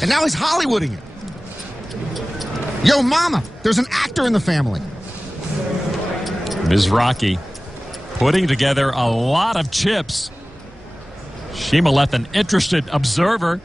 and now he's Hollywooding it. Yo, mama, there's an actor in the family. Mizrachi putting together a lot of chips. Shchemelev an interested observer.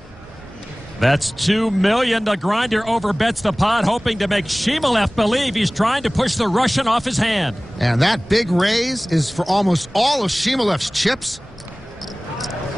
That's two million. The grinder over bets the pot, hoping to make Shchemelev believe he's trying to push the Russian off his hand. And that big raise is for almost all of Shchemelev's chips.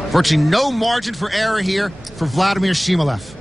Virtually no margin for error here for Vladimir Shchemelev.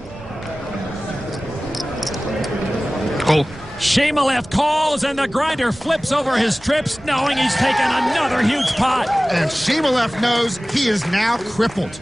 Call. Shchemelev calls and the grinder flips over his trips, knowing he's taken another huge pot. And Shchemelev knows he is now crippled.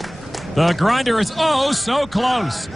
The grinder is oh so close.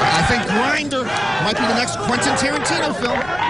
I think Grinder might be the next Quentin Tarantino film.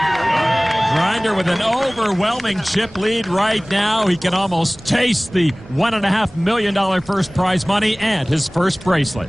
With an overwhelming chip lead right now. He can almost taste the $1.5 million first prize money and his first bracelet.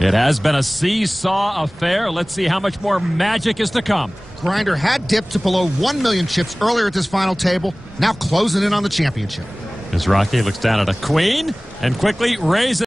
It has been a seesaw affair. Let's see how much more magic is to come. Grinder had dipped to below 1 million chips earlier at this final table, now closing in on the championship. Mizrachi looks down at a queen and quickly raises.